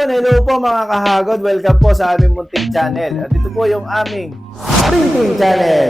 Yun, hello po mga kahagod. Welcome po sa aming munting channel. At ito po yung aming printing channel.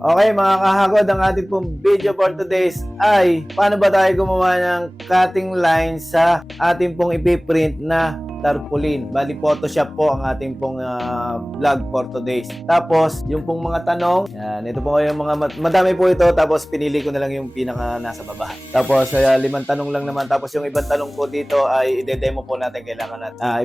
Okay mga kahagod, ang ating pong video for today's ay paano ba tayo gumawa ng cutting line sa ating pong ipiprint na tarpaulin. Bali, Photoshop po ang ating pong ah, vlog for today's. Tapos, yung pong mga tanong, yan, ito po yung mga, madami po ito, tapos pinili ko na lang yung pinaka nasa baba. Tapos, ah, limang tanong lang naman. Tapos, yung ibang tanong po dito ay ide-demo po natin. Kailangan natin ah,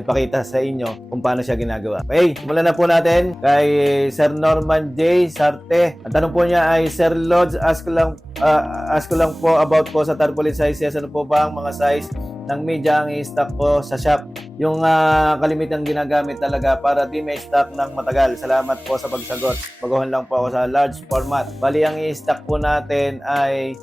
ipakita sa inyo kung paano siya ginagawa. Okay, simulan na po natin kay Sir Norman J. Sarte. Ang tanong po niya ay, Sir Lodge, ask ko lang, ah, ask ko lang po about po sa tarpaulin sizes. Ano po ba ang mga size ng media ang i-stock ko sa shop. Yung uh, kalimitang ginagamit talaga para di may stock ng matagal. Salamat po sa pagsagot. Baguhan lang po ako sa large format. Bali, ang i-stock po natin ay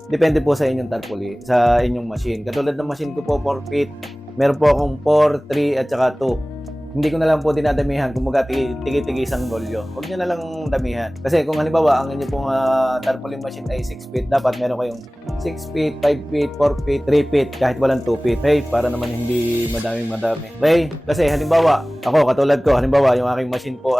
depende po sa inyong tarpaulin, sa inyong machine. Katulad ng machine ko po, 4 feet. Meron po akong 4, 3, at saka 2 hindi ko na lang po dinadamihan kung mga tigi-tigi isang rolyo. Huwag nyo na lang damihan. Kasi kung halimbawa, ang inyo pong uh, tarpaulin machine ay 6 feet, dapat meron kayong 6 feet, 5 feet, 4 feet, 3 feet, kahit walang 2 feet. Okay, para naman hindi madaming madami. Okay, kasi halimbawa, ako katulad ko, halimbawa yung aking machine po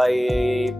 ay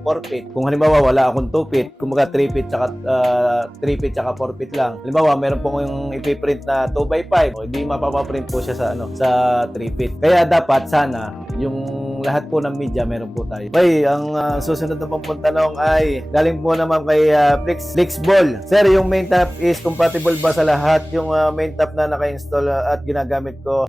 4 feet. Kung halimbawa wala akong 2 feet, kung mga 3 feet tsaka uh, 3 feet tsaka 4 feet lang. Halimbawa, meron po yung ipiprint na 2 by 5. O, hindi mapapaprint po siya sa ano, sa 3 feet. Kaya dapat sana yung lahat po ng media meron po tayo. Okay, ang uh, susunod na pong tanong ay galing po naman kay uh, Flix, Flixball. Sir, yung main tap is compatible ba sa lahat? Yung uh, main tap na naka-install at ginagamit ko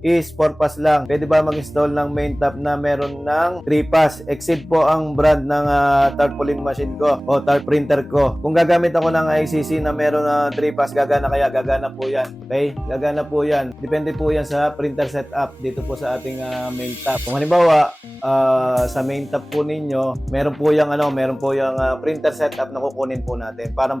is 4 pass lang. Pwede ba mag-install ng main tap na meron ng 3 pass? Exceed po ang brand ng uh, tarpaulin machine ko o tar printer ko. Kung gagamit ako ng ICC na meron na uh, 3 pass, gagana kaya gagana po yan. Okay? Gagana po yan. Depende po yan sa printer setup dito po sa ating uh, main tap. Kung halimbawa, uh, sa main tab po ninyo, meron po yung ano, meron po yung uh, printer setup na kukunin po natin, parang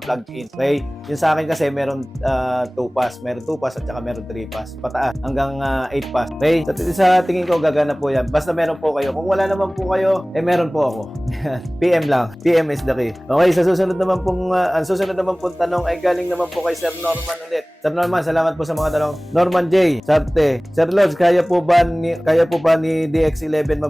plug-in. Okay? Yung sa akin kasi meron 2 uh, pass, meron 2 pass at saka meron 3 pass, pataas hanggang 8 uh, pass. Okay? Sa, sa tingin ko gagana po yan. Basta meron po kayo. Kung wala naman po kayo, eh meron po ako. PM lang. PM is the key. Okay, sa susunod naman pong uh, ang susunod naman pong tanong ay galing naman po kay Sir Norman ulit. Sir Norman, salamat po sa mga tanong. Norman J. Sarte. Sir Lods, kaya po ba ni kaya po ba ni DX11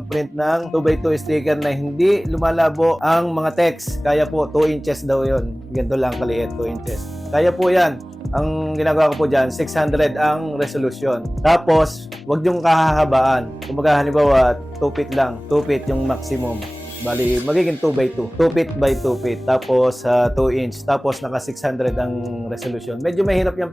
mag-print ng 2x2 sticker na hindi lumalabo ang mga text? Kaya po 2 inches daw 'yon. Ganito lang kaliit, 2 inches. Kaya po 'yan. Ang ginagawa ko po dyan, 600 ang resolution. Tapos, wag yung kahahabaan. Kung halimbawa, 2 feet lang. 2 feet yung maximum. Bali, magiging 2 by 2. 2 feet by 2 feet. Tapos, uh, 2 inch. Tapos, naka 600 ang resolution. Medyo mahirap yung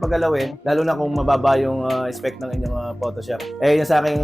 paggalawin, lalo na kung mababa yung uh, spec ng inyong uh, Photoshop. Eh, yung sa aking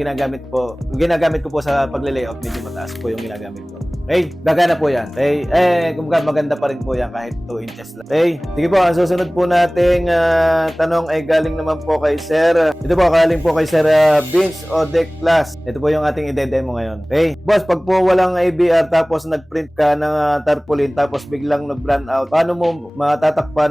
ginagamit po, ginagamit ko po sa pagle-layout, medyo mataas po yung ginagamit ko. Okay, gagana po yan. Okay, eh, kumbaga maganda pa rin po yan kahit 2 inches lang. Okay, sige po, ang susunod po nating uh, tanong ay galing naman po kay Sir. Ito po, galing po kay Sir uh, Vince Odek Plus. Ito po yung ating ide-demo ngayon. Okay, boss, pag po walang ABR tapos nag-print ka ng uh, tarpaulin tapos biglang nag-brand out, paano mo matatakpan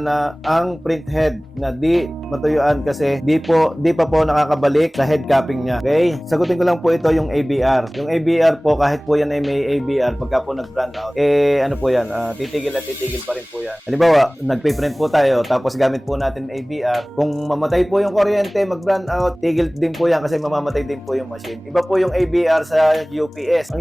na ang print head na di matuyuan kasi di po di pa po nakakabalik sa head capping niya. Okay? Sagutin ko lang po ito yung ABR. Yung ABR po kahit po yan ay may ABR pagka po nag-brand out, eh ano po yan, uh, titigil at titigil pa rin po yan. Halimbawa, nagpe-print po tayo tapos gamit po natin ABR. Kung mamatay po yung kuryente, mag-brand out, tigil din po yan kasi mamamatay din po yung machine. Iba po yung ABR sa UPS. Ang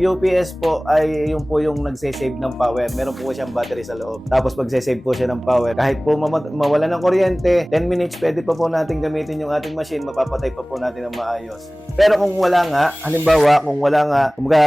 UPS po ay yung po yung nagse-save ng power. Meron po siyang battery sa loob. Tapos pag-save po siya ng power. Kahit po ma- mawala ng kuryente, 10 minutes pwede pa po natin gamitin yung ating machine, mapapatay pa po natin ng maayos. Pero kung wala nga, halimbawa, kung wala nga, kumbaga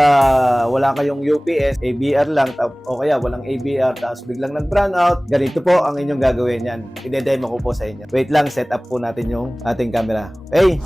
wala kayong UPS, ABR lang, o kaya walang ABR, tapos biglang nag-brown out, ganito po ang inyong gagawin yan. Ide-demo ko po sa inyo. Wait lang, set up po natin yung ating camera. Okay?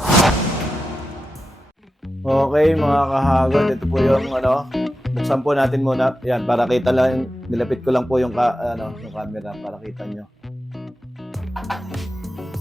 Okay, mga kahagod, ito po yung ano, buksan natin muna. Yan, para kita lang, nilapit ko lang po yung, ka, ano, yung camera para kita nyo.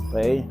Okay.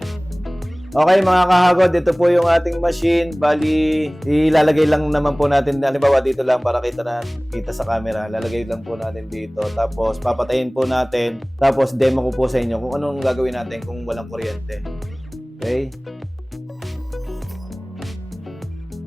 Okay mga kahagod, ito po yung ating machine. Bali, ilalagay lang naman po natin, halimbawa dito lang para kita na kita sa camera. Lalagay lang po natin dito. Tapos papatayin po natin. Tapos demo ko po sa inyo kung anong gagawin natin kung walang kuryente. Okay?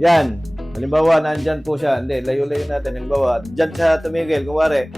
Yan. Halimbawa, nandyan po siya. Hindi, layo-layo natin. Halimbawa, dyan siya tumigil. Kuwari.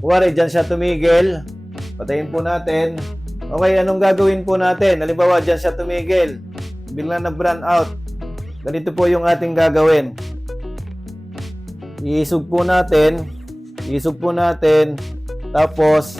Kuwari, dyan siya tumigil. Patayin po natin. Okay, anong gagawin po natin? Halimbawa, dyan siya tumigil. Biglang nag-brand out. ganito po yung ating gagawin. Iisog po natin, iisog po natin, tapos,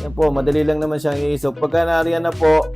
yan po, madali lang naman siyang iisog. Pagka nariyan na po,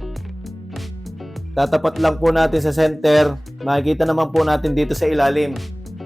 tatapat lang po natin sa center, makikita naman po natin dito sa ilalim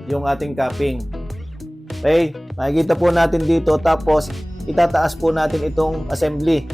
yung ating capping. Okay, makikita po natin dito, tapos itataas po natin itong assembly.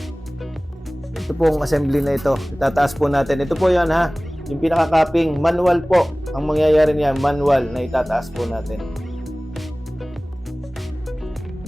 Ito pong assembly na ito, itataas po natin. Ito po yan ha, yung pinaka-capping, manual po. Ang mangyayari niya, manual na itataas po natin.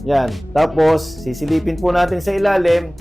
Yan. Tapos, sisilipin po natin sa ilalim.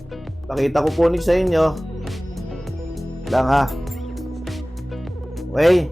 Pakita ko po ni sa inyo. Lang ha. Okay.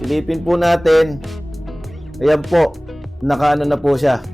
Silipin po natin. Ayan po. Nakaano na po siya.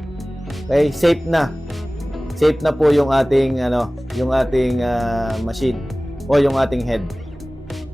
Okay, safe na. Safe na po yung ating ano, yung ating ah, machine o yung ating head.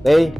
Okay?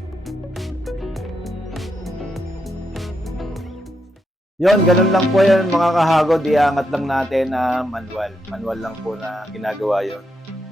Yon, ganun lang po yan mga kahagod. Iangat lang natin na manual. Manual lang po na ginagawa yon.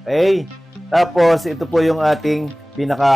Okay? Tapos, ito po yung ating pinaka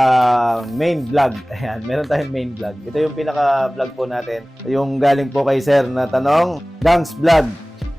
main vlog. Ayan, meron tayong main vlog. Ito yung pinaka vlog po natin. Yung galing po kay sir na tanong, Gangs Vlog.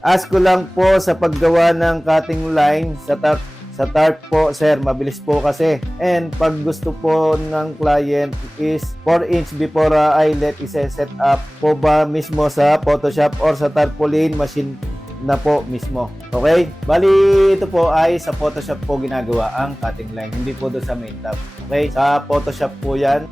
Ask ko lang po sa paggawa ng cutting line sa tarp sa tarp po, sir, mabilis po kasi. And pag gusto po ng client is 4 inch before uh, I let isa-set up po ba mismo sa Photoshop or sa tarpaulin machine na po mismo. Okay? Bali, ito po ay sa Photoshop po ginagawa ang cutting line. Hindi po doon sa main tab. Okay? Sa Photoshop po yan.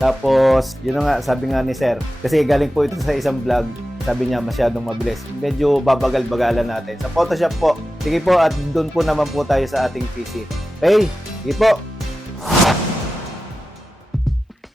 Tapos, yun nga, sabi nga ni sir. Kasi galing po ito sa isang vlog. Sabi niya masyadong mabilis. Medyo babagal-bagalan natin. Sa Photoshop po. Sige po at doon po naman po tayo sa ating PC. Okay? Sige po.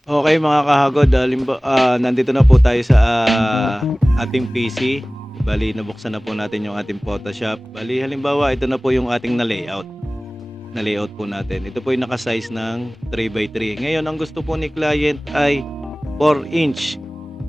Okay mga kahagod, halimbawa, ah, nandito na po tayo sa ah, ating PC. Bali, nabuksan na po natin yung ating Photoshop. Bali, halimbawa, ito na po yung ating na-layout. Na-layout po natin. Ito po yung nakasize ng 3x3. Ngayon, ang gusto po ni client ay 4 inch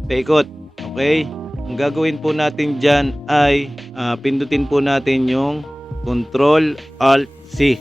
paikot. Okay? Ang gagawin po natin dyan ay ah, pindutin po natin yung Control Alt C.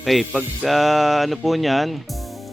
Okay, pag ah, ano po niyan,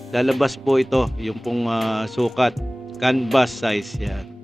lalabas po ito, yung pong ah, sukat, canvas size yan.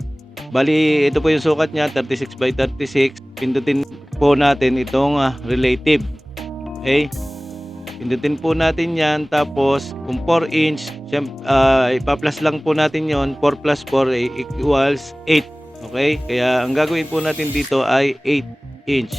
Bali, ito po yung sukat niya, 36 by 36. Pindutin po natin itong ah, relative. Okay? Pindutin po natin yan, tapos kung 4 inch, ah, ipa-plus lang po natin yon 4 plus 4 ay equals 8. Okay? Kaya ang gagawin po natin dito ay 8 inch.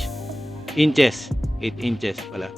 Inches. 8 inches pala.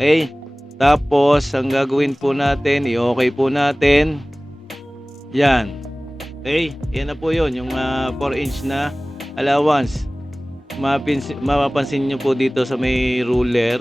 Okay? Tapos, ang gagawin po natin, i-okay po natin. Yan. Okay? Yan na po yun, yung ah, 4 inch na allowance. Mapins- mapapansin nyo po dito sa may ruler.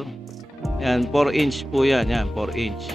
Yan, 4 inch po yan. Yan, 4 inch.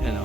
Yan o.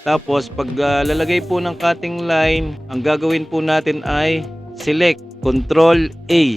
Tapos, pag ah, lalagay po ng cutting line, ang gagawin po natin ay select Control A.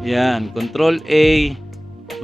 Yan, Control A.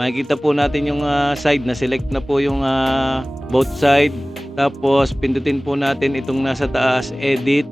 Makikita po natin yung ah, side na select na po yung ah, both side. Tapos pindutin po natin itong nasa taas edit.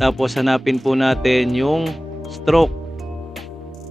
Tapos hanapin po natin yung stroke.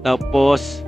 Tapos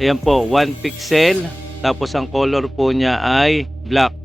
ayan po 1 pixel. Tapos ang color po niya ay black.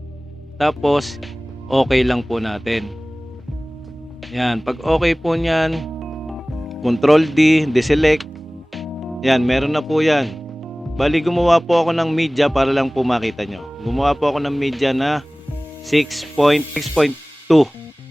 Tapos okay lang po natin. Yan, pag okay po niyan, Control D, deselect. Yan, meron na po yan. Bali, gumawa po ako ng media para lang po makita nyo. Gumawa po ako ng media na 6.6.2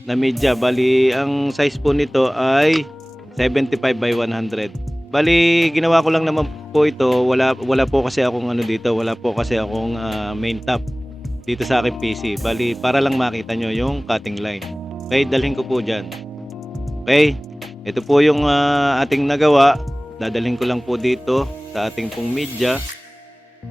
na media. Bali, ang size po nito ay 75 by 100. Bali, ginawa ko lang naman po ito. Wala, wala po kasi akong ano dito. Wala po kasi akong ah, main top dito sa aking PC. Bali, para lang makita nyo yung cutting line. Okay, dalhin ko po dyan. Okay, ito po yung ah, ating nagawa. Dadalhin ko lang po dito sa ating pong media.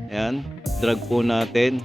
Ayan, drag po natin.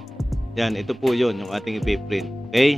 Yan, ito po yon yung ating ipiprint. Okay?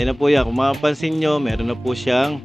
Yan na po yan. Kung mapapansin nyo, meron na po siyang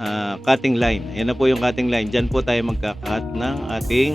ah, cutting line. Yan na po yung cutting line. Diyan po tayo magka-cut ng ating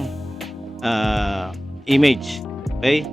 ah, image. Okay?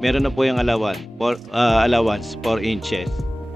Meron na po yung allowance. For, ah, allowance 4 inches.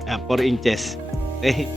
Ah, 4 inches. Okay?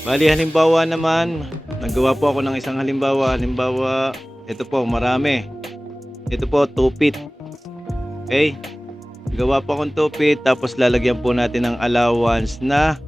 Bali, halimbawa naman, naggawa po ako ng isang halimbawa. Halimbawa, ito po, marami. Ito po, 2 feet. Okay? Gawa po akong 2 feet, tapos lalagyan po natin ng allowance na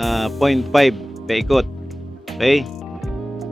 ah, 0.5 paikot. Okay?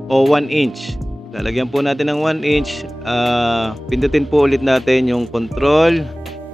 O 1 inch. Lalagyan po natin ng 1 inch. ah, pindutin po ulit natin yung control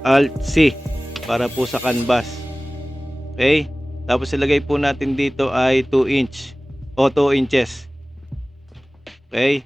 alt C para po sa canvas. Okay? Tapos ilagay po natin dito ay 2 inch o 2 inches. Okay?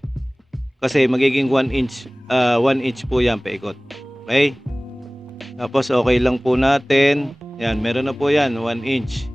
Kasi magiging 1 inch, ah 1 inch po yan paikot. Okay? Tapos okay lang po natin. Yan, meron na po yan, 1 inch.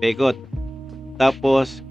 Paikot. Tapos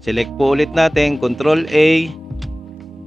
select po ulit natin, control A.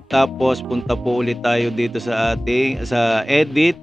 Tapos punta po ulit tayo dito sa ating sa edit.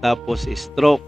Tapos stroke.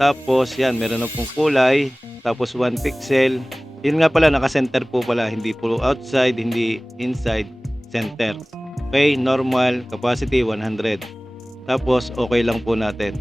Tapos yan, meron na pong kulay. Tapos 1 pixel. Yun nga pala, naka-center po pala. Hindi po outside, hindi inside, center. Okay, normal, capacity 100. Tapos okay lang po natin.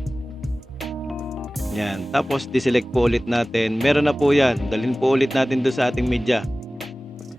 Yan. Tapos deselect po ulit natin. Meron na po yan. Dalhin po ulit natin doon sa ating media.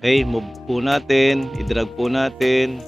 Okay, move po natin. I-drag po natin.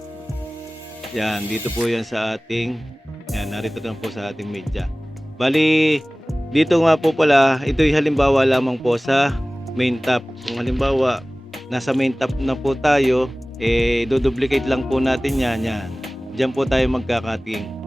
Yan. Dito po yan sa ating yan. Narito na po sa ating media. Bali, dito nga po pala, ito'y halimbawa lamang po sa main tab. Kung halimbawa, nasa main tab na po tayo, eh, duduplicate lang po natin yan. Yan. Diyan po tayo magkakating.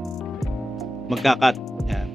Magkakat. Yan.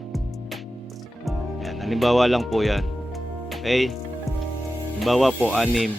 Yan. Halimbawa lang po yan. Okay? Halimbawa po, anim.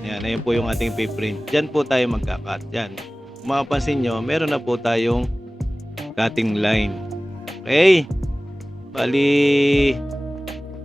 Yan. Ayun po yung ating paprint. Diyan po tayo magkakat. Yan. Mapapansin nyo, meron na po tayong cutting line. Okay? Bali,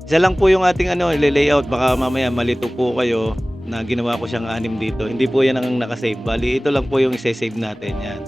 isa lang po yung ating ano, layout. Baka mamaya malito po kayo na ginawa ko siyang anim dito. Hindi po yan ang nakasave. Bali, ito lang po yung isa-save natin. Yan.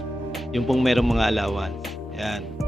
Yung pong merong mga allowance. Yan.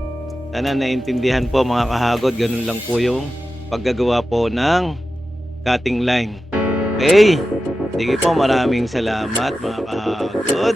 Sana naintindihan po mga kahagod, ganun lang po yung paggagawa po ng cutting line. Okay? Sige po, maraming salamat mga kahagod.